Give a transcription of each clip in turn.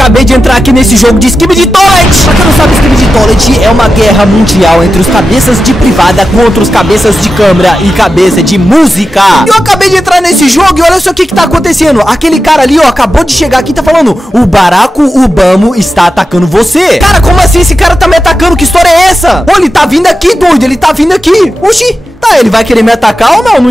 acabei de entrar aqui nesse jogo de Skip de Toilet. Pra quem não sabe, Skip de Toilet é uma guerra mundial entre os cabeças de privada contra os cabeças de câmera e cabeça de música. Eu acabei de entrar nesse jogo e olha só o que que tá acontecendo. Aquele cara ali, ó, acabou de chegar aqui e tá falando, o Barack Obama está atacando você. Cara, como assim esse cara tá me atacando? Que história é essa? Ô, ele tá vindo aqui, doido, ele tá vindo aqui. Oxi. Tá, ele vai querer me atacar ou não? Não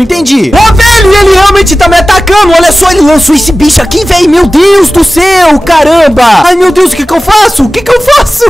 entendi. Ô, velho, ele realmente tá me atacando. Olha só, ele lançou esse bicho aqui, velho. Meu Deus do céu, caramba. Ai, meu Deus, o que que eu faço? O que que eu faço?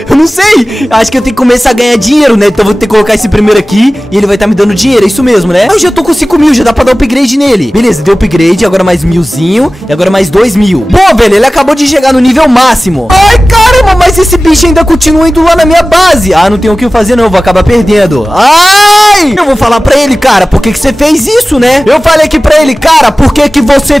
Eu não sei. Acho que eu tenho que começar a ganhar dinheiro, né? Então vou ter que colocar esse primeiro aqui e ele vai estar tá me dando dinheiro. É isso mesmo, né? Eu já tô com 5 mil, já dá pra dar upgrade nele. Beleza, deu upgrade, agora mais milzinho e agora mais 2 mil. Bom, velho, ele acabou de chegar no nível máximo. Ai, caramba, mas esse bicho ainda continua indo lá na minha base. Ah, não tem o que fazer não, eu vou acabar perdendo. Ai! Eu vou falar pra ele, cara, por que que você fez isso, né? Eu falei aqui pra ele, cara, por que que você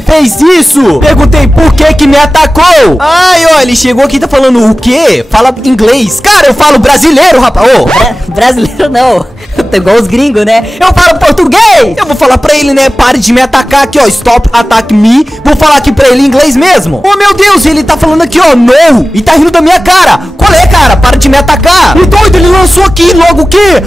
fez isso? Perguntei por que que me atacou. Ai, ó, ele chegou aqui e tá falando o quê? Fala inglês. Cara, eu falo brasileiro, rapaz. Ô, Bra- brasileiro não. Tô igual os gringos, né? eu falo português. Eu vou falar pra ele, né? Pare de me atacar aqui, ó. Stop, attack me. Vou falar aqui pra ele em inglês mesmo. Oh, meu Deus, ele tá falando aqui, ó. No. E tá rindo da minha cara. Qual é, cara? Para de me atacar. E doido, ele lançou aqui logo o quê?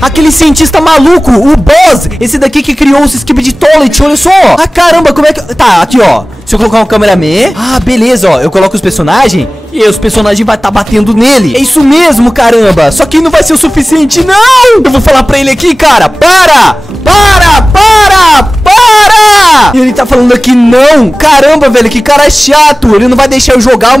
Aquele cientista maluco, o Buzz. Esse daqui que criou o skip de toilet. Olha só. Ah, caramba, como é que. Tá, aqui, ó. Se eu colocar um cameraman. Ah, beleza, ó. Eu coloco os personagens. E os personagens vai estar tá batendo nele. É isso mesmo, caramba. Só que não vai ser o suficiente, não. Eu vou falar pra ele aqui, cara. Para! Para! Para! Para! E ele tá falando aqui não. Caramba, velho, que cara chato. Ele não vai deixar eu jogar o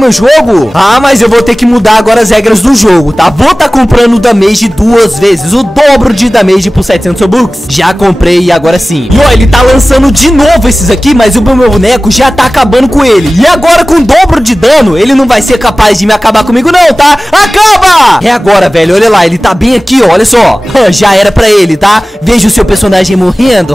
meu jogo. Ah, mas eu vou ter que mudar agora as regras do jogo, tá? Vou tá comprando o damage duas vezes. O dobro de damage por 700 bucks. Já comprei e agora sim. E ó, ele tá lançando de novo esses aqui, mas o meu boneco já tá acabando com ele. E agora com o dobro de dano, ele não vai ser capaz de me acabar comigo não, tá? Acaba! É agora, velho. Olha lá, ele tá bem aqui, ó. Olha só. Já era pra ele, tá? Veja o seu personagem morrendo,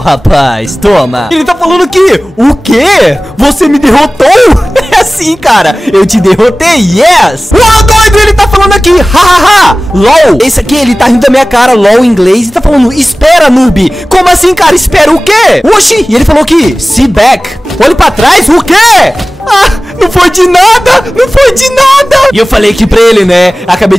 rapaz. Toma. Ele tá falando aqui. O quê? Você me derrotou? É assim, cara. Eu te derrotei, yes. Uau, doido, ele tá falando aqui. Hahaha. LOL. Esse aqui, ele tá rindo da minha cara. LOL em inglês. E tá falando, espera, noob. Como assim, cara? Espera o quê? Oxi. E ele falou aqui, see back. Olhe pra trás. O quê? Ah, não foi de nada, não foi de nada. E eu falei aqui pra ele, né? Acabei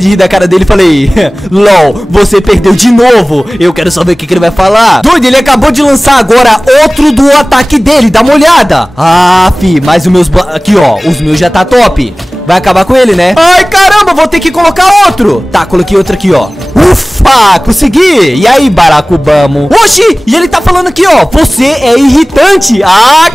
de rir da cara dele e falei: LOL, você perdeu de novo. Eu quero só ver o que, que ele vai falar. Doido, ele acabou de lançar agora outro do ataque dele. Dá uma olhada. Ah, fi, mas os meus. Aqui, ó. Os meus já tá top. Vai acabar com ele, né? Ai, caramba, vou ter que colocar outro. Tá, coloquei outro aqui, ó. Ufa, consegui. E aí, Barack Obama? Oxi, e ele tá falando aqui, ó. Você é irritante. Ah,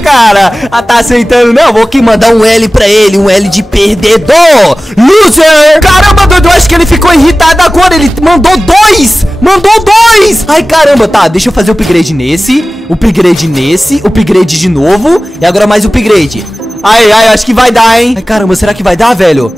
cara. Ah, tá aceitando, não? Vou aqui mandar um L pra ele. Um L de perdedor. Loser. Caramba, doido, eu acho que ele ficou irritado agora. Ele mandou dois. Mandou dois. Ai, caramba, tá. Deixa eu fazer o upgrade nesse. Upgrade nesse. Upgrade de novo. E agora mais upgrade. Ai, ai, acho que vai dar, hein? Ai, caramba, será que vai dar, velho?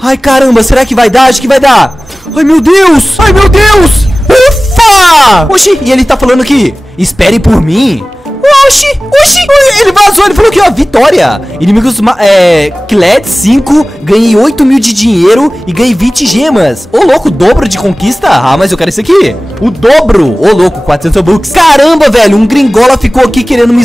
Ai, caramba, será que vai dar? Acho que vai dar. Ai, meu Deus! Ai, meu Deus! Ufa! Oxi, e ele tá falando aqui, espere por mim. Oxi, oxi, ele vazou, ele falou aqui, ó, vitória. Inimigos, é, Kled 5, ganhei 8 mil de dinheiro e ganhei 20 gemas. Ô, louco, dobro de conquista? Ah, mas eu quero isso aqui. O dobro. Ô, louco, 400 bucks. Caramba, velho, um gringola ficou aqui querendo me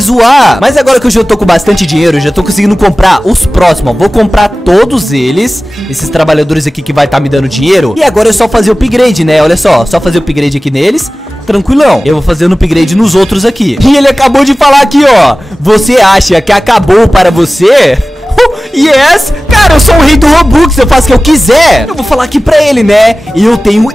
zoar. Mas agora que eu já tô com bastante dinheiro, eu já tô conseguindo comprar os próximos. Vou comprar todos eles, esses trabalhadores aqui que vai estar me dando dinheiro. E agora é só fazer o upgrade, né? Olha só, só fazer o upgrade aqui neles tranquilão. Eu vou fazendo upgrade nos outros aqui. E ele acabou de falar aqui, ó. Você acha que acabou para você? yes! Cara, eu sou o rei do Robux, eu faço o que eu quiser. Eu vou falar aqui pra ele, né? Eu tenho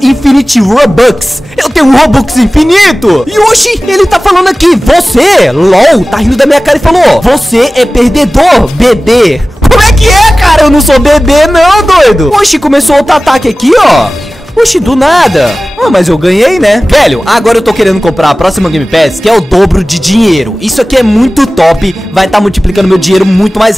Infinity Robux. Eu tenho um Robux infinito. E oxi, ele tá falando aqui, você, LOL, tá rindo da minha cara e falou, você é perdedor, bebê. Como é que é, cara? Eu não sou bebê, não, doido. Oxi, começou outro ataque aqui, ó. Oxi, do nada. Ah, mas eu ganhei, né? Velho, agora eu tô querendo comprar a próxima Game Pass, que é o dobro de dinheiro. Isso aqui é muito top, vai estar multiplicando meu dinheiro muito mais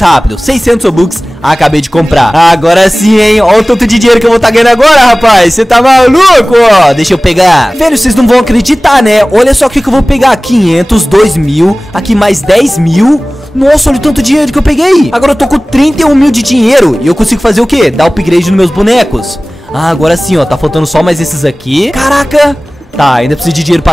rápido. 600 Robux, acabei de comprar. Agora sim, hein? Olha o tanto de dinheiro que eu vou estar ganhando agora, rapaz. Você tá maluco, ó? Deixa eu pegar. Velho, vocês não vão acreditar, né? Olha só o que que eu vou pegar. 500, 2 mil, aqui mais 10 mil. Nossa, olha o tanto de dinheiro que eu peguei. Agora eu tô com 31 mil de dinheiro e eu consigo fazer o quê? Dar upgrade nos meus bonecos. Ah, agora sim, ó. Tá faltando só mais esses aqui. Caraca! Tá, ainda preciso de dinheiro pra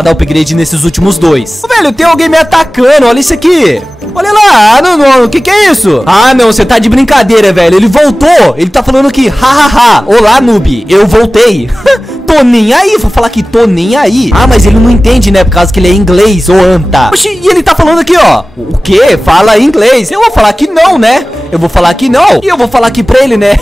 dar upgrade nesses últimos dois. Ô, velho, tem alguém me atacando. Olha isso aqui. Olha lá, ah, não, não, o que que é isso? Ah, não, você tá de brincadeira, velho. Ele voltou. Ele tá falando que, hahaha, olá, noob, eu voltei. tô nem aí, vou falar que tô nem aí. Ah, mas ele não entende, né, por causa que ele é inglês ou anta. Oxi, e ele tá falando aqui, ó, o quê? Fala inglês. Eu vou falar que não, né? Eu vou falar que não. E eu vou falar aqui pra ele, né?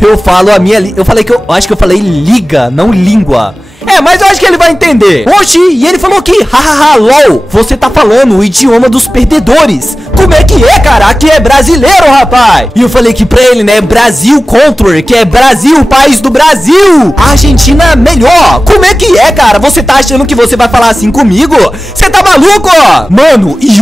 Eu falo a minha, eu falei que eu, eu acho que eu falei liga, não língua. É, mas eu acho que ele vai entender. Oxi, e ele falou que, hahaha, lol, você tá falando o idioma dos perdedores. Como é que é, cara? Aqui é brasileiro, rapaz. E eu falei que pra ele, né, Brasil contra, que é Brasil, país do Brasil. Argentina melhor. Como é que é, cara? Você tá achando que você vai falar assim comigo? Você tá maluco? Mano, e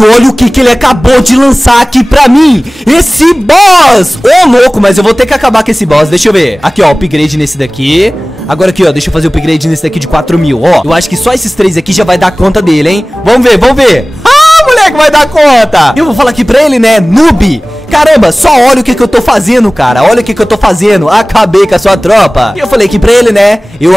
olha o que que ele acabou de lançar aqui pra mim. Esse boss. Ô, oh, louco, mas eu vou ter que acabar com esse boss. Deixa eu ver. Aqui, ó, upgrade nesse daqui. Agora aqui, ó, deixa eu fazer o upgrade nesse daqui de 4 mil, ó. Eu acho que só esses três aqui já vai dar conta dele, hein? Vamos ver, vamos ver. Ah, moleque, vai dar conta. Eu vou falar aqui pra ele, né, noob. Caramba, só olha o que que eu tô fazendo, cara. Olha o que que eu tô fazendo. Acabei com a sua tropa. E eu falei aqui pra ele, né Eu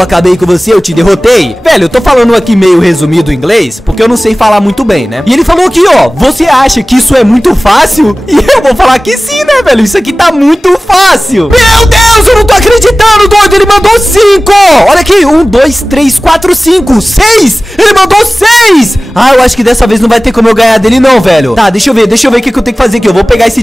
acabei com você, eu te derrotei. Velho, eu tô falando aqui meio resumido em inglês Porque eu não sei falar muito bem, né? E ele falou aqui, ó Você acha que isso é muito fácil? E eu vou falar que sim, né, velho? Isso aqui tá muito fácil. Meu Deus, eu não tô acreditando, doido. Ele mandou cinco. Olha aqui, um, dois, três, quatro, cinco Seis. Ele mandou seis. Ah, eu acho que dessa vez não vai ter como eu ganhar dele não, velho Tá, deixa eu ver, deixa eu ver o que, que eu tenho que fazer aqui Eu vou pegar esse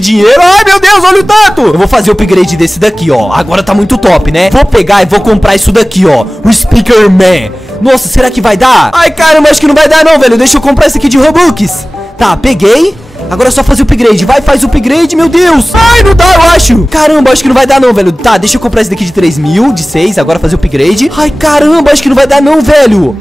dinheiro. Ai, meu Deus, olha o tanto. Eu vou fazer o upgrade desse daqui, ó. Agora tá muito top, né? Vou pegar e vou comprar isso daqui, ó. O Speaker Man. Nossa, será que vai dar? Ai, caramba, acho que não vai dar não, velho. Deixa eu comprar esse aqui de Robux. Tá, peguei. Agora é só fazer o upgrade. Vai, faz o upgrade, meu Deus. Ai, não dá, eu acho. Caramba, acho que não vai dar não, velho. Tá, deixa eu comprar esse daqui de 3 mil, de 6. Agora fazer o upgrade. Ai, caramba, acho que não vai dar não, velho.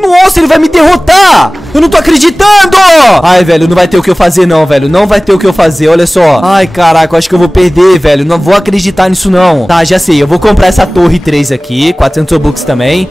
Nossa, ele vai me derrotar! Eu não tô acreditando! Ai, velho, não vai ter o que eu fazer não, velho. Não vai ter o que eu fazer, olha só. Ai, caraca, eu acho que eu vou perder, velho. Não vou acreditar nisso não. Tá, já sei. Eu vou comprar essa torre 3 aqui. 400 Robux também.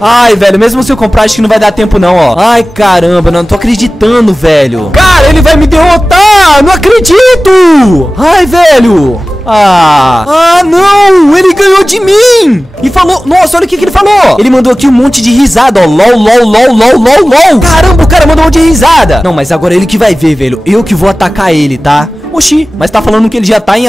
Ai, velho, mesmo se eu comprar, acho que não vai dar tempo não, ó. Ai, caramba, não tô acreditando, velho. Cara, ele vai me derrotar! Não acredito! Ai, velho. Ah, ah, não, ele ganhou de mim! E falou, nossa, olha o que, que ele falou! Ele mandou aqui um monte de risada, ó. LOL, LOL, LOL, LOL, LOL, LOL! Caramba, o cara mandou um monte de risada! Não, mas agora ele que vai ver, velho. Eu que vou atacar ele, tá? Oxi, mas tá falando que ele já tá em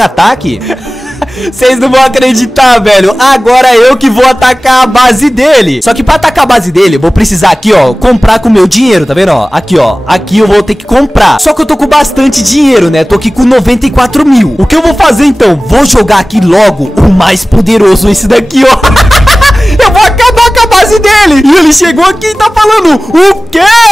ataque? Vocês não vão acreditar, velho. Agora eu que vou atacar a base dele. Só que pra atacar a base dele, vou precisar aqui, ó, comprar com o meu dinheiro, tá vendo, ó? Aqui, ó. Aqui eu vou ter que comprar. Só que eu tô com bastante dinheiro, né? Tô aqui com 94 mil. O que eu vou fazer, então? Vou jogar aqui logo o mais poderoso, esse daqui, ó. eu vou acabar com a base dele. E ele chegou aqui e tá falando, o quê?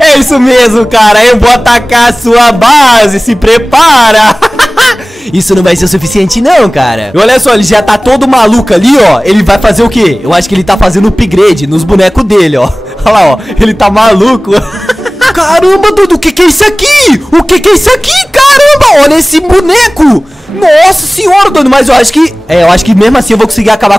É isso mesmo, cara. Eu vou atacar a sua base. Se prepara. Isso não vai ser o suficiente não, cara. E olha só, ele já tá todo maluco ali, ó. Ele vai fazer o quê? Eu acho que ele tá fazendo upgrade nos bonecos dele, ó. Olha lá, ó. Ele tá maluco. Caramba, Dudu, o que que é isso aqui? O que que é isso aqui? Caramba, olha esse boneco. Nossa senhora, dono, mas eu acho que... É, eu acho que mesmo assim eu vou conseguir acabar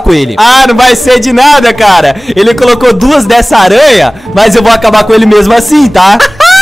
com ele. Ah, não vai ser de nada, cara. Ele colocou duas dessa aranha, mas eu vou acabar com ele mesmo assim, tá?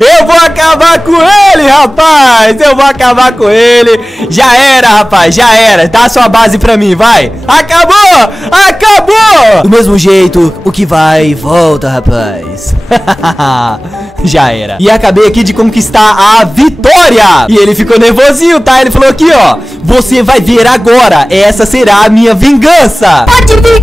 Eu vou acabar com ele, rapaz. Eu vou acabar com ele. Já era, rapaz. Já era. Dá sua base pra mim, vai. Acabou. Acabou. Do mesmo jeito, o que vai, volta, rapaz. Já era. E acabei aqui de conquistar a vitória. E ele ficou nervosinho, tá? Ele falou aqui, ó. Você vai ver agora. Essa será a minha vingança. Pode vir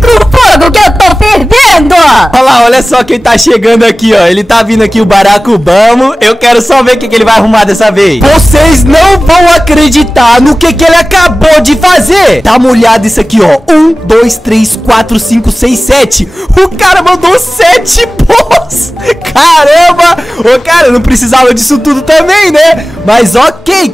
com fogo que eu tô fervendo. Olha lá, olha só quem tá chegando aqui, ó. Ele tá vindo aqui, o Barack Obama. Eu quero só ver o que, que ele vai arrumar dessa vez. Vocês não vão acreditar no que, que ele acabou de fazer. Dá uma olhada isso aqui, ó. Um, dois, três, quatro, cinco, seis, sete. O cara mandou sete boss. Caramba. Ô, cara, não precisava disso tudo também, né? Mas ok,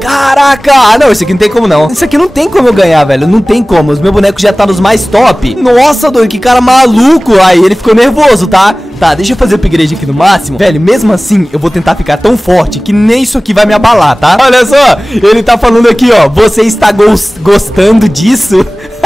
caraca. Ah, não, isso aqui não tem como não. Isso aqui não tem como eu ganhar, velho. Não tem como. Os meus bonecos já tá nos mais top. Nossa, doido, que cara maluco. Aí ele ficou nervoso, tá? Tá, deixa eu fazer o upgrade aqui no máximo. Velho, mesmo assim, eu vou tentar ficar tão forte que nem isso aqui vai me abalar, tá? Olha só, ele tá falando aqui, ó. Você está gostando disso?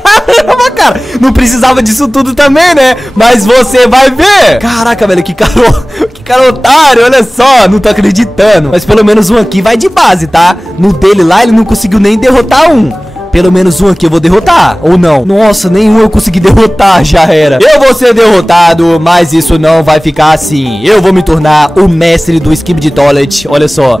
Caramba, cara, não precisava disso tudo também, né? Mas você vai ver Caraca, velho, que cara, que cara otário, olha só Não tô acreditando Mas pelo menos um aqui vai de base, tá? No dele lá, ele não conseguiu nem derrotar um Pelo menos um aqui eu vou derrotar, ou não? Nossa, nenhum eu consegui derrotar, já era. Eu vou ser derrotado, mas isso não vai ficar assim. Eu vou me tornar o mestre do Skip de Toilet. Olha só,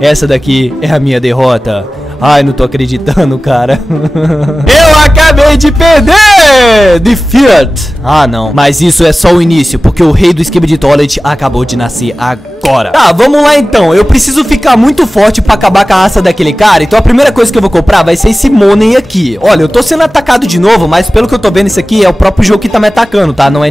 essa daqui é a minha derrota. Ai, não tô acreditando, cara. Eu acabei de perder! Defeat! Ah, não. Mas isso é só o início, porque o rei do esquema de toilet acabou de nascer agora. Tá, vamos lá então. Eu preciso ficar muito forte pra acabar com a raça daquele cara. Então a primeira coisa que eu vou comprar vai ser esse Money aqui. Olha, eu tô sendo atacado de novo, mas pelo que eu tô vendo, isso aqui é o próprio jogo que tá me atacando, tá? Não é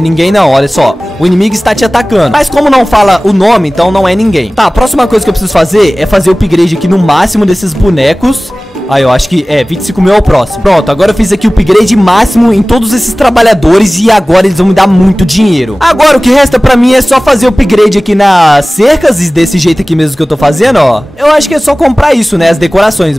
ninguém não, olha só. O inimigo está te atacando. Mas como não fala o nome, então não é ninguém. Tá, a próxima coisa que eu preciso fazer é fazer o upgrade aqui no máximo desses bonecos. Aí eu acho que é 25 mil é o próximo. Pronto, agora eu fiz aqui o upgrade máximo em todos esses trabalhadores E agora eles vão me dar muito dinheiro. Agora o que resta pra mim é só fazer o upgrade aqui nas cercas E desse jeito aqui mesmo que eu tô fazendo, ó. Eu acho que é só comprar isso, né, as decorações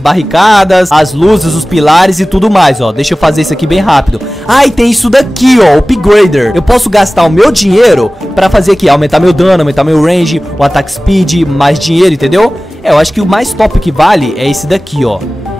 Barricadas, as luzes, os pilares e tudo mais, ó. Deixa eu fazer isso aqui bem rápido. Ah, tem isso daqui, ó, o upgrader. Eu posso gastar o meu dinheiro pra fazer aqui Aumentar meu dano, aumentar meu range, o attack speed, mais dinheiro, entendeu? É, eu acho que o mais top que vale é esse daqui, ó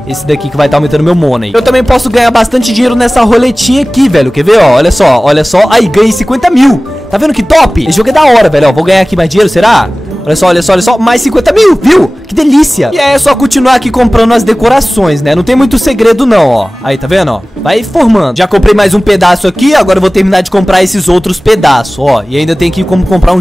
esse daqui que vai estar tá aumentando meu money. Eu também posso ganhar bastante dinheiro nessa roletinha aqui, velho. Quer ver, ó? Olha só, olha só. Aí, ganhei 50 mil. Tá vendo que top? Esse jogo é da hora, velho. Ó, vou ganhar aqui mais dinheiro, será? Olha só, olha só, olha só, mais 50 mil, viu? Que delícia E é só continuar aqui comprando as decorações, né? Não tem muito segredo não, ó Aí, tá vendo, ó? Vai formando Já comprei mais um pedaço aqui, agora eu vou terminar de comprar esses outros pedaços, ó E ainda tem aqui como comprar um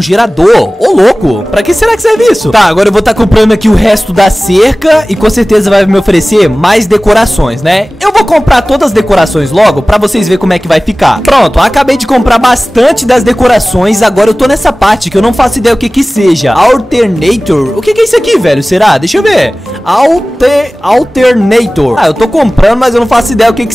gerador Ô, louco, pra que será que serve isso? Tá, agora eu vou estar tá comprando aqui o resto da cerca E com certeza vai me oferecer mais decorações, né? Eu vou comprar todas as decorações logo Pra vocês verem como é que vai ficar Pronto, acabei de comprar bastante das decorações Agora eu tô nessa parte que eu não faço ideia o que que seja Alternator. O que, que é isso aqui, velho? Será? Deixa eu ver. Alter... Alternator. Ah, eu tô comprando, mas eu não faço ideia o que que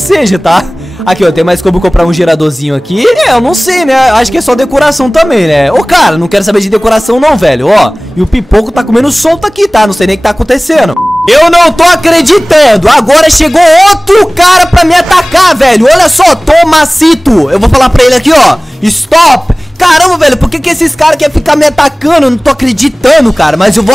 seja, tá? Aqui, ó, tem mais como comprar um geradorzinho aqui. É, eu não sei, né? Acho que é só decoração também, né? Ô, cara, não quero saber de decoração não, velho. Ó, e o pipoco tá comendo solto aqui, tá? Não sei nem o que tá acontecendo. Eu não tô acreditando. Agora chegou outro cara pra me atacar, velho. Olha só, Tomacito. Eu vou falar pra ele aqui, ó. Stop. Caramba, velho, por que, que esses caras querem ficar me atacando? Eu não tô acreditando, cara. Mas eu vou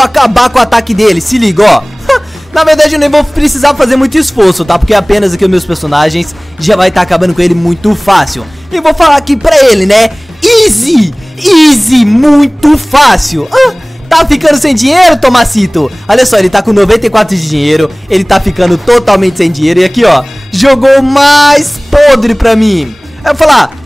acabar com o ataque dele. Se liga, ó. Na verdade, eu nem vou precisar fazer muito esforço, tá? Porque apenas aqui os meus personagens já vai estar tá acabando com ele muito fácil. E vou falar aqui pra ele, né? Easy! Easy! Muito fácil! Ah, tá ficando sem dinheiro, Tomacito? Olha só, ele tá com 94 de dinheiro, ele tá ficando totalmente sem dinheiro. E aqui, ó, jogou mais podre pra mim. Eu vou falar,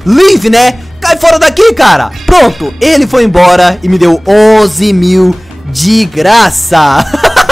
leave, né? Cai fora daqui, cara. Pronto, ele foi embora e me deu 11 mil de graça.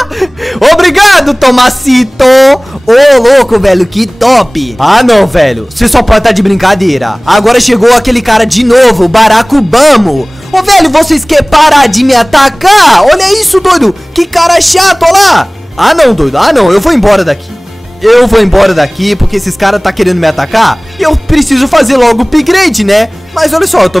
Obrigado, Tomacito! Ô, oh, louco, velho, que top! Ah, não, velho, você só pode estar tá de brincadeira. Agora chegou aquele cara de novo, Barack Obama. Ô, velho, vocês querem parar de me atacar? Olha isso, doido! Que cara chato, olha lá! Ah, não, doido, ah, não, eu vou embora daqui. Eu vou embora daqui porque esses caras tá querendo me atacar E eu preciso fazer logo o upgrade, né? Mas olha só, eu tô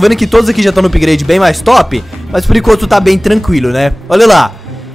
vendo que todos aqui já estão no upgrade bem mais top Mas por enquanto tá bem tranquilo, né? Olha lá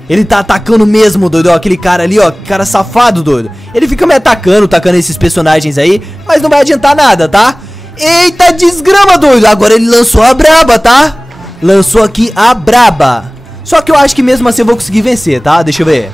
ele tá atacando mesmo, doido, ó, aquele cara ali, ó, cara safado, doido Ele fica me atacando, atacando esses personagens aí Mas não vai adiantar nada, tá? Eita desgrama, doido Agora ele lançou a braba, tá? Lançou aqui a braba Só que eu acho que mesmo assim eu vou conseguir vencer, tá? Deixa eu ver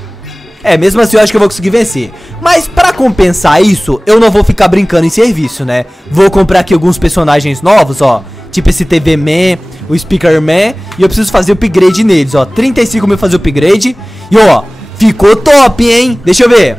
é, mesmo assim eu acho que eu vou conseguir vencer. Mas pra compensar isso, eu não vou ficar brincando em serviço, né? Vou comprar aqui alguns personagens novos, ó. Tipo esse TV Man, o Speaker Man. E eu preciso fazer upgrade neles, ó. 35 mil fazer upgrade. E ó, ficou top, hein? Deixa eu ver.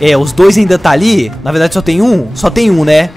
É, os dois ainda tá ali. Na verdade só tem um. Só tem um, né?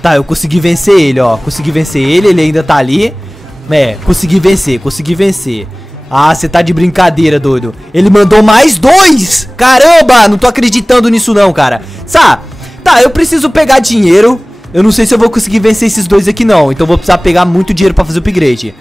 Tá, eu consegui vencer ele, ó. Consegui vencer ele, ele ainda tá ali. É, consegui vencer, consegui vencer. Ah, você tá de brincadeira, doido. Ele mandou mais dois! Caramba, não tô acreditando nisso não, cara. Tá, tá, eu preciso pegar dinheiro. Eu não sei se eu vou conseguir vencer esses dois aqui não. Então vou precisar pegar muito dinheiro pra fazer o upgrade.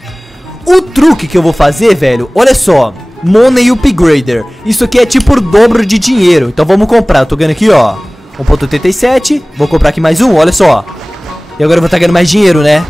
O truque que eu vou fazer, velho, olha só. Money Upgrader. Isso aqui é tipo o dobro de dinheiro. Então vamos comprar. Eu tô ganhando aqui, ó. 1.87. Vou comprar aqui mais um, olha só. E agora eu vou estar tá ganhando mais dinheiro, né?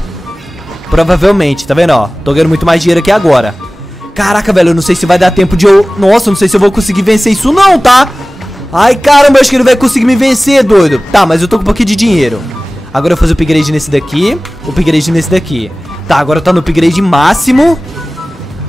Provavelmente, tá vendo, ó? Tô ganhando muito mais dinheiro aqui agora. Caraca, velho, eu não sei se vai dar tempo de eu... Nossa, eu não sei se eu vou conseguir vencer isso não, tá? Ai, caramba, acho que ele vai conseguir me vencer, doido. Tá, mas eu tô com um pouquinho de dinheiro. Agora eu vou fazer o upgrade nesse daqui. Upgrade nesse daqui. Tá, agora tá no upgrade máximo.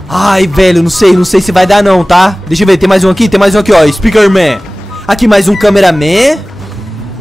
Ai, velho, não sei, não sei se vai dar não, tá? Deixa eu ver, tem mais um aqui, tem mais um aqui, ó, Speaker Man. Aqui mais um Cameraman.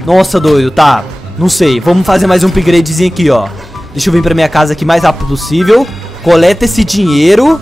Nossa, doido, tá. Não sei, vamos fazer mais um upgradezinho aqui, ó. Deixa eu vir pra minha casa aqui mais rápido possível. Coleta esse dinheiro.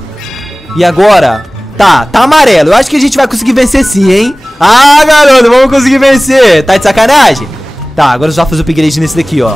E agora? Tá, tá amarelo. Eu acho que a gente vai conseguir vencer sim, hein? Ah, garoto, vamos conseguir vencer. Tá de sacanagem? Tá, agora só fazer o upgrade nesse daqui, ó.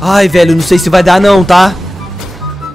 Ai, velho, não sei se vai dar não, tá?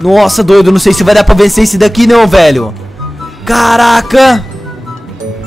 Nossa, doido, não sei se vai dar pra vencer esse daqui não, velho. Caraca.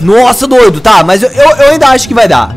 Nossa, doido, tá, mas eu, eu, eu ainda acho que vai dar.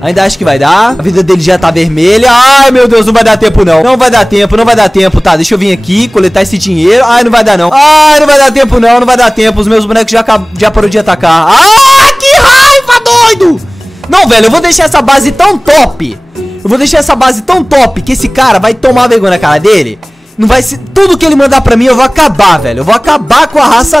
Ainda acho que vai dar. A vida dele já tá vermelha. Ai, meu Deus, não vai dar tempo, não. Não vai dar tempo, não vai dar tempo. Tá, deixa eu vir aqui, coletar esse dinheiro. Ai, não vai dar, não. Ai, não vai dar tempo, não. Não vai dar tempo. Os meus bonecos já, já parou de atacar. Ai, que raiva, doido. Não, velho, eu vou deixar essa base tão top. Eu vou deixar essa base tão top que esse cara vai tomar vergonha na cara dele. Não vai ser... Tudo que ele mandar pra mim eu vou acabar, velho. Eu vou acabar com a raça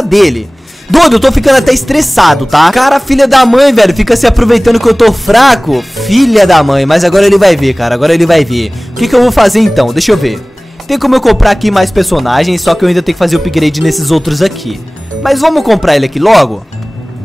dele. Doido, eu tô ficando até estressado, tá? Cara, filha da mãe, velho, fica se aproveitando que eu tô fraco. Filha da mãe, mas agora ele vai ver, cara, agora ele vai ver. O que que eu vou fazer então? Deixa eu ver. Tem como eu comprar aqui mais personagens, só que eu ainda tenho que fazer upgrade nesses outros aqui. Mas vamos comprar ele aqui logo?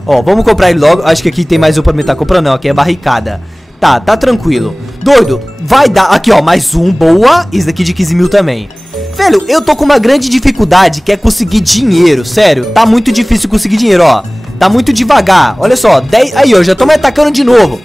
Ó, vamos comprar ele logo. Acho que aqui tem mais um pra mim tá comprando, não. Aqui é barricada. Tá, tá tranquilo. Doido, vai dar... Aqui, ó, mais um, boa. Isso daqui de 15 mil também. Velho, eu tô com uma grande dificuldade que é conseguir dinheiro, sério. Tá muito difícil conseguir dinheiro, ó. Tá muito devagar. Olha só, 10... Aí, ó, já tô me atacando de novo.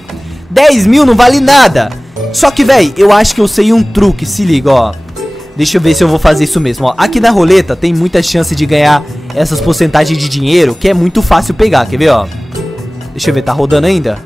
10 mil não vale nada. Só que, velho, eu acho que eu sei um truque, se liga, ó. Deixa eu ver se eu vou fazer isso mesmo, ó. Aqui na roleta tem muita chance de ganhar essas porcentagens de dinheiro, que é muito fácil pegar, quer ver, ó. Deixa eu ver, tá rodando ainda?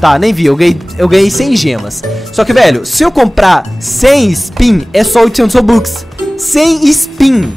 Tá, nem vi, eu ganhei, eu ganhei 100 gemas. Só que, velho, se eu comprar 100 spin, é só 800 Robux. 100 spin.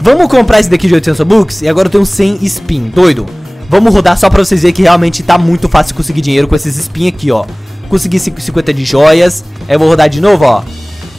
Vamos comprar esse daqui de 800 Robux? E agora eu tenho 100 spin, doido. Vamos rodar só pra vocês verem que realmente tá muito fácil conseguir dinheiro com esses spin aqui, ó. Consegui 50 de joias. Aí eu vou rodar de novo, ó.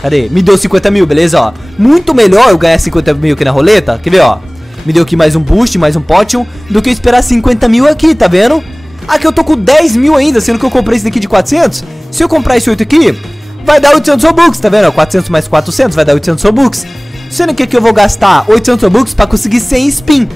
Cadê? Me deu 50 mil, beleza, ó. Muito melhor eu ganhar 50 mil aqui na roleta Quer ver, ó? Me deu aqui mais um boost, mais um potion Do que esperar 50 mil aqui, tá vendo? Aqui eu tô com 10 mil ainda, sendo que eu comprei esse daqui de 400. Se eu comprar esse 8 aqui, vai dar 800 Robux, tá vendo? 400 mais 400 vai dar 800 Robux. Sendo que aqui eu vou gastar 800 Robux pra conseguir 100 spin.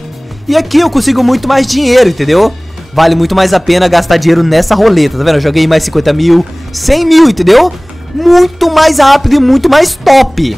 E aqui eu consigo muito mais dinheiro, entendeu? Vale muito mais a pena gastar dinheiro nessa roleta, tá vendo? Eu joguei mais 50 mil, 100 mil, entendeu? Muito mais rápido e muito mais top.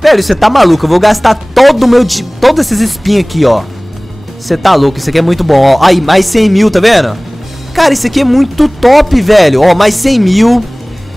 Velho, você tá maluco? Eu vou gastar todo o meu... Todos esses spin aqui, ó. Você tá louco, isso aqui é muito bom, ó. Aí, mais 100 mil, tá vendo? Cara, isso aqui é muito top, velho. Ó, mais 100 mil.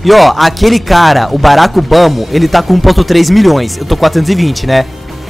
E ó, aquele cara, o Barack Obama, ele tá com 1.3 milhões. Eu tô com 420, né?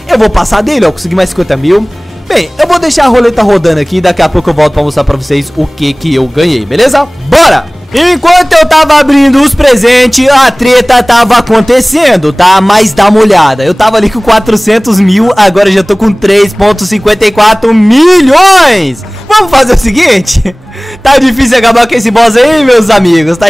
Eu vou passar dele, ó. Consegui mais 50 mil. Bem, eu vou deixar a roleta rodando aqui. Daqui a pouco eu volto pra mostrar pra vocês o que que eu ganhei, beleza? Bora! Enquanto eu tava abrindo os presentes, a treta tava acontecendo, tá? Mas dá uma olhada. Eu tava ali com 400 mil, agora já tô com 3.54 milhões. Vamos fazer o seguinte? Tá difícil acabar com esse boss aí, meus amigos. Tá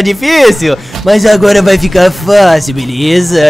difícil. Mas agora vai ficar fácil, beleza?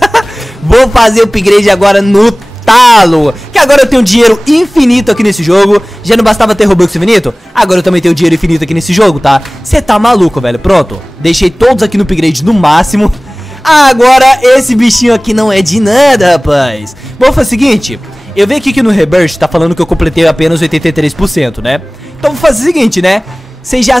Vou fazer o upgrade agora no talo. Que agora eu tenho dinheiro infinito aqui nesse jogo. Já não bastava ter Robux infinito? Agora eu também tenho dinheiro infinito aqui nesse jogo, tá? Você tá maluco, velho. Pronto. Deixei todos aqui no upgrade no máximo. Agora esse bichinho aqui não é de nada, rapaz. Vamos fazer o seguinte. Eu vi aqui que no Rebirth tá falando que eu completei apenas 83%, né? Então vou fazer o seguinte, né? Vocês já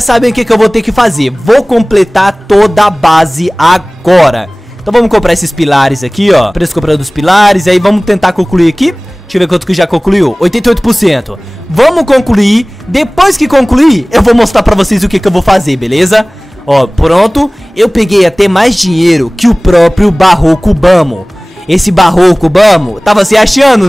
sabem o que, que eu vou ter que fazer. Vou completar toda a base agora. Então vamos comprar esses pilares aqui, ó. Preço comprando dos pilares. Aí vamos tentar concluir aqui. Deixa eu ver quanto que já concluiu. 88%. Vamos concluir. Depois que concluir, eu vou mostrar pra vocês o que, que eu vou fazer, beleza? Ó, pronto. Eu peguei até mais dinheiro que o próprio Barroco Bamo. Esse Barroco Bamo tava se achando,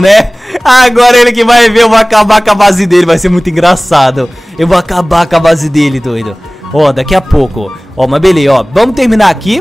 né? Agora ele que vai ver, eu vou acabar com a base dele. Vai ser muito engraçado. Eu vou acabar com a base dele, doido. Ó, daqui a pouco. Ó, mas beleza, ó. Vamos terminar aqui.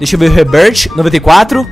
Deixa eu ver o Rebirth. 94.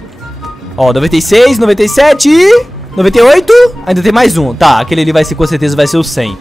Ó, 96, 97 e... 98. Ainda tem mais um. Tá, aquele ali vai ser, com certeza, vai ser o 100.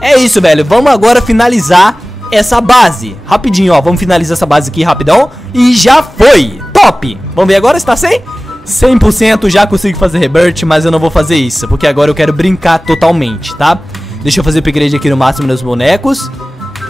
É isso, velho. Vamos agora finalizar essa base. Rapidinho, ó. Vamos finalizar essa base aqui rapidão. E já foi. Top. Vamos ver agora se tá 100? 100% já consigo fazer rebirth, mas eu não vou fazer isso, porque agora eu quero brincar totalmente, tá? Deixa eu fazer upgrade aqui no máximo nos bonecos.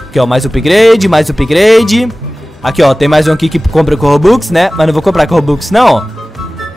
Aqui, ó, mais upgrade, mais upgrade. Aqui, ó, tem mais um aqui que compra com Robux, né? Mas não vou comprar com Robux, não.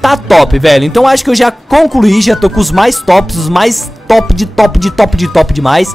Tá top, velho. Então acho que eu já concluí, já tô com os mais tops, os mais top de top de top de top demais.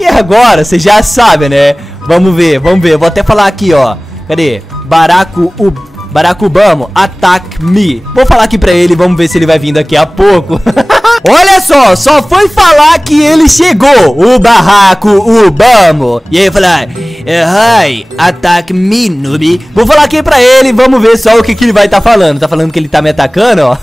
E agora, você já sabe, né? Vamos ver, vamos ver. Vou até falar aqui, ó. Cadê? Baraco o Barack Obama, attack me. Vou falar aqui pra ele, vamos ver se ele vai vir daqui a pouco. Olha só, só foi falar que ele chegou, o Barraco Obama. E aí falar, hi, attack me, noob. Vou falar aqui pra ele, vamos ver só o que, que ele vai tá falando. Tá falando que ele tá me atacando, ó.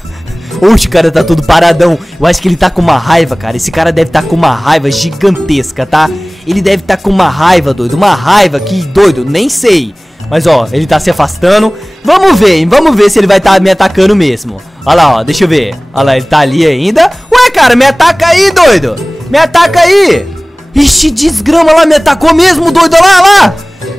Oxe, o cara tá todo paradão. Eu acho que ele tá com uma raiva, cara. Esse cara deve tá com uma raiva gigantesca, tá? Ele deve tá com uma raiva, doido. Uma raiva que, doido, nem sei. Mas, ó, ele tá se afastando. Vamos ver, hein? Vamos ver se ele vai estar tá me atacando mesmo. Olha lá, ó. Deixa eu ver. Olha lá, ele tá ali ainda. Ué, cara, me ataca aí, doido. Me ataca aí. Ixi, desgrama lá, me atacou mesmo, doido. Olha lá, olha lá.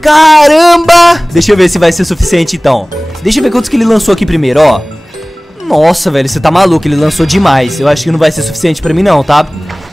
Caramba. Deixa eu ver se vai ser suficiente, então. Deixa eu ver quantos que ele lançou aqui primeiro, ó. Nossa, velho, você tá maluco. Ele lançou demais. Eu acho que não vai ser suficiente pra mim, não, tá?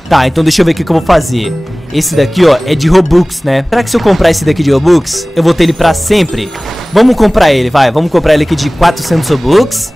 Tá, então deixa eu ver o que, que eu vou fazer. Esse daqui, ó, é de Robux, né? Será que se eu comprar esse daqui de Robux, eu vou ter ele pra sempre? Vamos comprar ele, vai. Vamos comprar ele aqui de 400 Robux.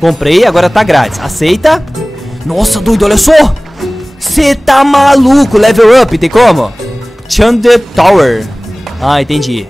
Comprei, agora tá grátis. Aceita? Nossa, doido, olha só. Você tá maluco. Level up, tem como? Chandler Tower. Ah, entendi.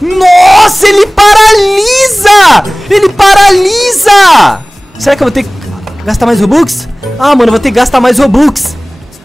Nossa, ele paralisa! Ele paralisa! Será que eu vou ter que gastar mais Robux? Ah, mano, eu vou ter que gastar mais Robux.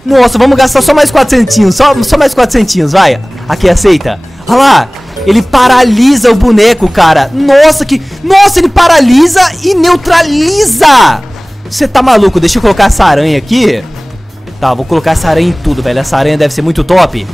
Nossa, vamos gastar só mais 400, só, só mais 400, vai. Aqui, aceita. Olha lá, ele paralisa o boneco, cara. Nossa, que... Nossa, ele paralisa e neutraliza. Você tá maluco? Deixa eu colocar essa aranha aqui. Tá, vou colocar essa aranha em tudo, velho. Essa aranha deve ser muito top.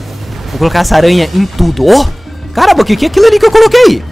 Vou colocar essa aranha em tudo. Oh, caramba, o que, que é aquilo ali que eu coloquei?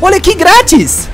Olha aqui, grátis.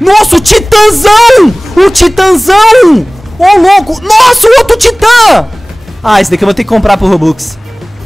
Nossa, o titãzão! O titãzão! Ô, oh, louco! Nossa, o outro titã! Ah, esse daqui eu vou ter que comprar pro Robux.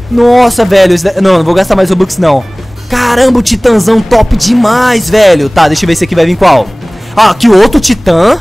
Nossa, velho. Não, não vou gastar mais Robux, não. Caramba, o titãzão top demais, velho. Tá, deixa eu ver se aqui vai vir qual. Ah, aqui outro titã.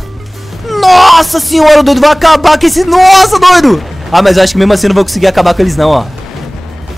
Nossa senhora, doido. Vai acabar com esse... Nossa, doido. Ah, mas eu acho que mesmo assim eu não vou conseguir acabar com eles, não, ó.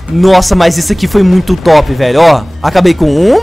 Nossa, mas isso aqui foi muito top, velho. Ó, acabei com um.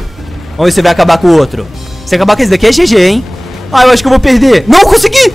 Vamos ver se vai acabar com o outro. Se acabar com esse daqui é GG, hein? Ah, eu acho que eu vou perder. Não! Consegui!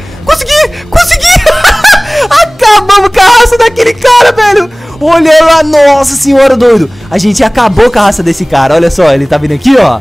Acabamos com a raça daquele cara, velho. Olha lá, nossa senhora, doido. A gente acabou com a raça desse cara. Olha só, ele tá vindo aqui, ó.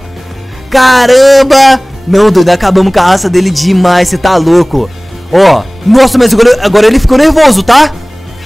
Caramba. Não, doido, acabamos com a raça dele demais. Você tá louco. Ó, nossa, mas agora, agora ele ficou nervoso, tá?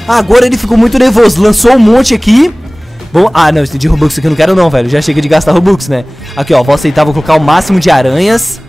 Agora ele ficou muito nervoso. Lançou um monte aqui. Bom, ah, não, de Robux aqui eu não quero não, velho. Já chega de gastar Robux, né? Aqui, ó, vou aceitar, vou colocar o máximo de aranhas.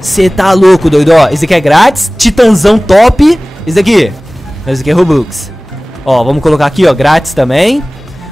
Você tá louco, doido, ó. Esse aqui é grátis. Titãzão top. Esse aqui. Esse aqui é Robux. Ó, vamos colocar aqui, ó, grátis também.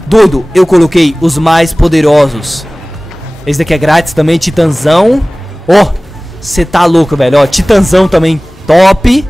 Doido, eu coloquei os mais poderosos. Esse daqui é grátis também, Titanzão. Ó, você tá louco, velho. Ó, Titanzão também top.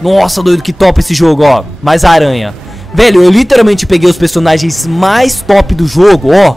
Nossa, doido, que top esse jogo, ó. Mais aranha. Velho, eu literalmente peguei os personagens mais top do jogo, ó.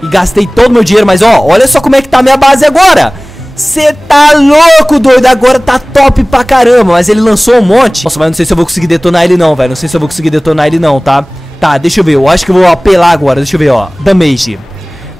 E gastei todo o meu dinheiro, mas ó, olha só como é que tá a minha base agora. Você tá louco, doido. Agora tá top pra caramba. Mas ele lançou um monte. Nossa, mas não sei se eu vou conseguir detonar ele não, velho. Não sei se eu vou conseguir detonar ele não, tá? Tá, deixa eu ver. Eu acho que eu vou apelar agora. Deixa eu ver, ó. Damage.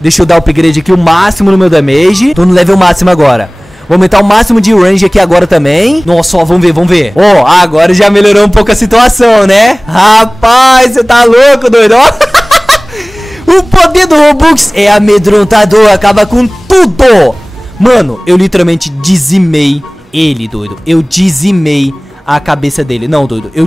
Deixa eu dar o upgrade aqui, o máximo no meu damage. Tô no level máximo agora. Vou aumentar o máximo de range aqui agora também. Nossa, ó, vamos ver, vamos ver. Ó, oh, agora já melhorou um pouco a situação, né? Rapaz, você tá louco, doido? o poder do Robux é amedrontador, acaba com tudo. Mano, eu literalmente dizimei ele, doido. Eu dizimei a cabeça dele. Não, doido, eu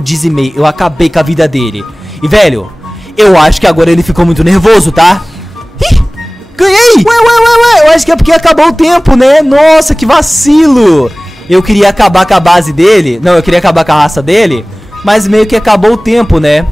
dizimei, eu acabei com a vida dele. E, velho, eu acho que agora ele ficou muito nervoso, tá? Ih, ganhei! Ué, ué, ué, ué, eu acho que é porque acabou o tempo, né? Nossa, que vacilo! Eu queria acabar com a base dele. Não, eu queria acabar com a raça dele. Mas meio que acabou o tempo, né?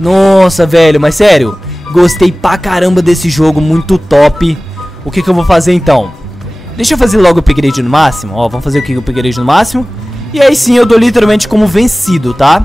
Nossa, velho, mas sério. Gostei pra caramba desse jogo, muito top. O que, que eu vou fazer então? Deixa eu fazer logo o upgrade no máximo. Ó, vamos fazer o que? O upgrade no máximo. E aí sim eu dou literalmente como vencido, tá?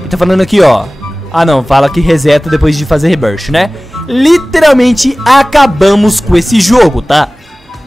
Ele tá falando aqui, ó. Ah, não. Fala que reseta depois de fazer rebirth, né? Literalmente acabamos com esse jogo, tá?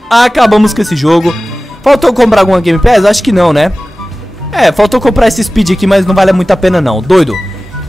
Acabamos com esse jogo. Faltou comprar alguma Game Pass? Acho que não, né? É, faltou comprar esse speed aqui, mas não vale muito a pena não. Doido.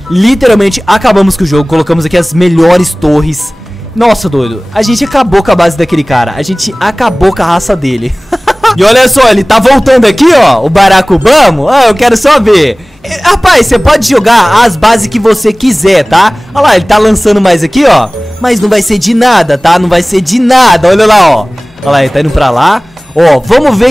Literalmente acabamos com o jogo. Colocamos aqui as melhores torres nossa, doido. A gente acabou com a base daquele cara. A gente acabou com a raça dele. e olha só, ele tá voltando aqui, ó. O Barack Obama. Ah, eu quero só ver. É, rapaz, você pode jogar as bases que você quiser, tá? Olha lá, ele tá lançando mais aqui, ó. Mas não vai ser de nada, tá? Não vai ser de nada. Olha lá, ó. Olha lá, ele tá indo pra lá. Ó, vamos ver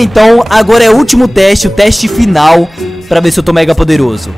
então. Agora é o último teste, o teste final. Pra ver se eu tô mega poderoso.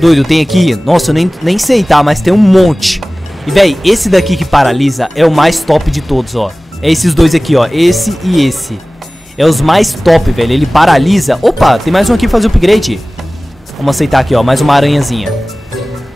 Doido, tem aqui. Nossa, eu nem, nem sei, tá? Mas tem um monte. E, véi, esse daqui que paralisa é o mais top de todos, ó. É esses dois aqui, ó. Esse e esse. É os mais top, velho. Ele paralisa. Opa, tem mais um aqui pra fazer upgrade. Vamos aceitar aqui, ó. Mais uma aranhazinha.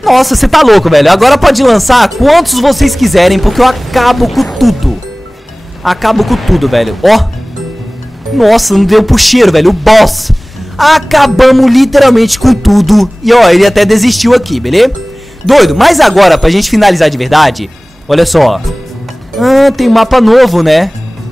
Nossa, você tá louco, velho. Agora pode lançar quantos vocês quiserem, porque eu acabo com tudo. Acabo com tudo, velho. Ó. Nossa, não deu pro cheiro, velho. O boss. Acabamos literalmente com tudo. E ó, ele até desistiu aqui, beleza? Doido, mas agora, pra gente finalizar de verdade, olha só. Ah, tem mapa novo, né?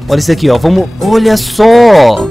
Olha isso aqui, ó. Vamos... Olha só.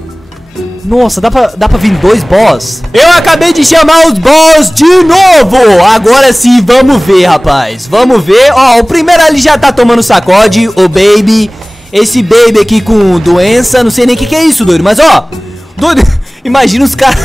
Nossa, dá pra, dá pra vir dois boss? Eu acabei de chamar os boss de novo! Agora sim, vamos ver, rapaz. Vamos ver. Ó, o primeiro ali já tá tomando sacode, o Baby. Esse Baby aqui com doença. Não sei nem o que, que é isso, doido. Mas, ó. Doido. Imagina os caras...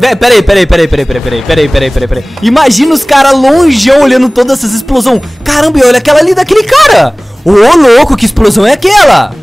Peraí, peraí, peraí, peraí, peraí, peraí, peraí, peraí, peraí, peraí. Imagina os caras longeão olhando todas essas explosões. Caramba, e olha aquela ali daquele cara. Ô, louco, que explosão é aquela?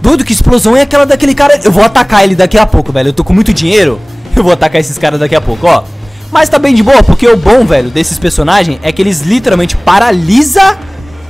Doido, que explosão é aquela daquele cara? Eu vou atacar ele daqui a pouco, velho. Eu tô com muito dinheiro. Eu vou atacar esses caras daqui a pouco, ó. Mas tá bem de boa, porque o bom, velho, desses personagens é que eles literalmente paralisa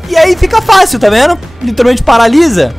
e aí fica fácil, tá vendo? Literalmente paralisa.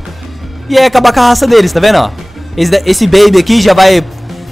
E aí acaba com a raça deles, tá vendo, ó? Esse, esse baby aqui já vai...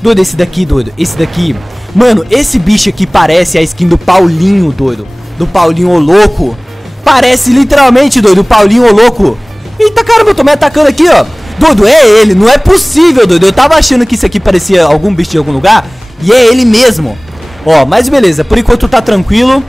Doido, esse daqui, doido. Esse daqui... Mano, esse bicho aqui parece a skin do Paulinho, doido. Do Paulinho o Louco. Parece literalmente, doido, o Paulinho o Louco. Eita, caramba, eu tô me atacando aqui, ó. Doido, é ele. Não é possível, doido. Eu tava achando que isso aqui parecia algum bicho de algum lugar. E é ele mesmo. Ó, mas beleza. Por enquanto tá tranquilo.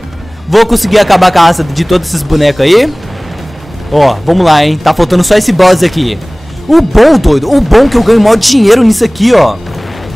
Vou conseguir acabar com a raça de todos esses bonecos aí. Ó, vamos lá, hein. Tá faltando só esse boss aqui. O bom, doido. O bom que eu ganho maior dinheiro nisso aqui, ó.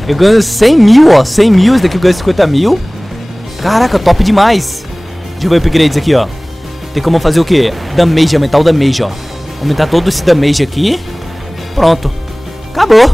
Eu ganho 100 mil, ó. 100 mil. Esse daqui eu ganho 50 mil. Caraca, top demais. Deixa eu ver upgrades aqui, ó. Tem como fazer o quê? Damage, aumentar o damage, ó. Aumentar todo esse damage aqui. Pronto. Acabou.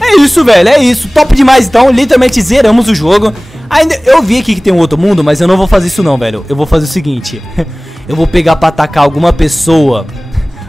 É isso, velho. É isso. Top demais, então. Literalmente zeramos o jogo. Ainda eu vi aqui que tem um outro mundo, mas eu não vou fazer isso não, velho. Eu vou fazer o seguinte. eu vou pegar pra atacar alguma pessoa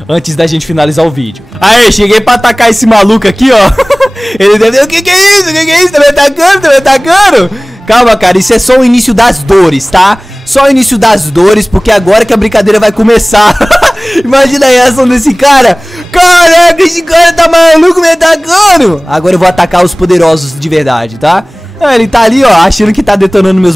antes da gente finalizar o vídeo. Aí, cheguei pra atacar esse maluco aqui, ó. Ele deve... O que que é isso? O que que é isso? Tá me atacando? Tá me atacando? Calma, cara. Isso é só o início das dores, tá? Só o início das dores, porque agora que a brincadeira vai começar. Imagina a reação desse cara. Caraca, esse cara tá maluco me atacando. Agora eu vou atacar os poderosos de verdade, tá? Ah, ele tá ali, ó, achando que tá detonando meus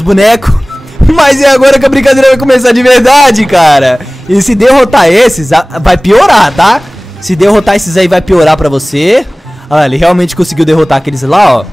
bonecos. Mas é agora que a brincadeira vai começar de verdade, cara. E se derrotar esses, vai piorar, tá? Se derrotar esses aí, vai piorar pra você. Ah, ele realmente conseguiu derrotar aqueles lá, ó.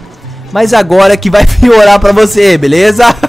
Mas agora que vai piorar pra você, beleza?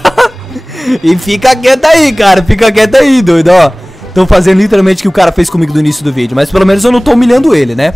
E fica quieto aí, cara. Fica quieto aí, doido, ó. Tô fazendo literalmente o que o cara fez comigo no início do vídeo. Mas pelo menos eu não tô humilhando ele, né?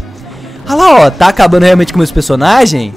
Olha lá, ó. Tá acabando realmente com meus personagens.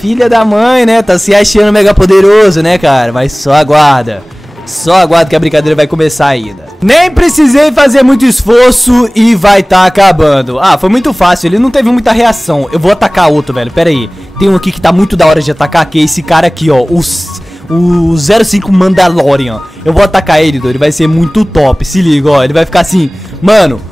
Filha da mãe, né? Tá se achando mega poderoso, né, cara? Mas só aguarda. Só aguarda que a brincadeira vai começar ainda. Nem precisei fazer muito esforço e vai tá acabando. Ah, foi muito fácil. Ele não teve muita reação. Eu vou atacar outro, velho. Pera aí. Tem um aqui que tá muito da hora de atacar, que é esse cara aqui, ó. Os o 05 Mandalorian. Eu vou atacar ele, doido. Ele vai ser muito top. Se liga, ó. Ele vai ficar assim, mano,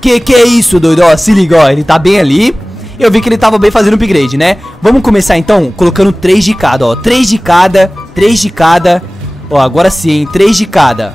que que é isso, doido? Ó, se liga, ó. Ele tá bem ali. Eu vi que ele tava bem fazendo upgrade, né? Vamos começar então colocando 3 de cada, ó. 3 de cada, 3 de cada. Ó, agora sim, 3 de cada.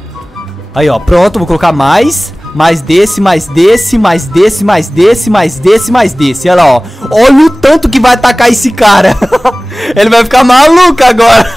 Aí, ó, pronto, vou colocar mais. Mais desse, mais desse, mais desse, mais desse, mais desse, mais desse. Olha lá, ó. Olha o tanto que vai atacar esse cara. ele vai ficar maluco agora.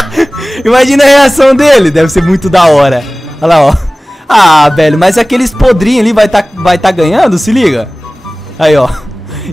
Imagina a reação dele. Deve ser muito da hora. Olha lá, ó. Ah, velho, mas aqueles podrinhos ali vai tá, vai tá ganhando, se liga. Aí, ó.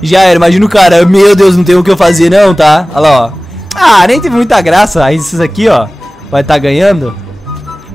Já era, imagina o cara. Meu Deus, não tem o que eu fazer não, tá? Olha lá, ó. Ah, nem teve muita graça. Aí esses aqui, ó. Vai tá ganhando.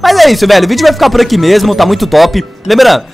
Mas é isso, velho. O vídeo vai ficar por aqui mesmo. Tá muito top. Lembrando,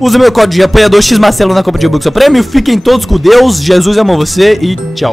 usa meu código de apoiador X Marcelo na compra de seu prêmio. Fiquem todos com Deus. Jesus ama você e tchau.